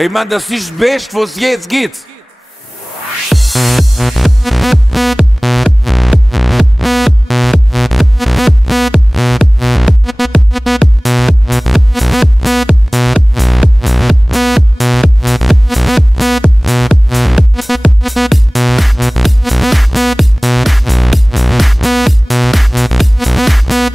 Ey Mann, das ist best, was jetzt geht.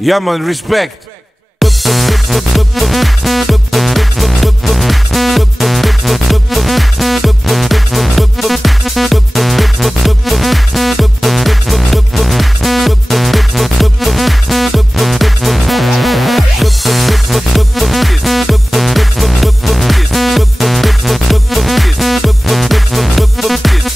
Ja, man,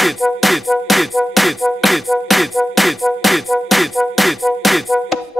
Respekt.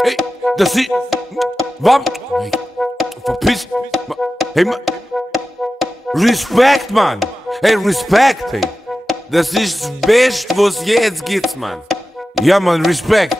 Hey, das ist. Warum? Verpiss. Hey, man. Respekt, Mann. Hey, Respekt, hey. Das ist das Beste, was jetzt gibt, Mann. Ja, Mann, Respekt.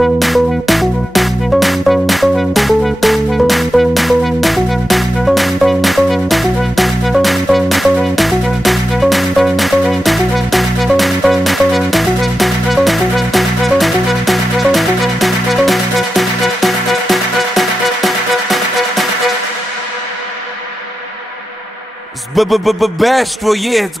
B -b -b -b Best, wo jetzt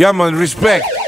Ja, man, Respekt.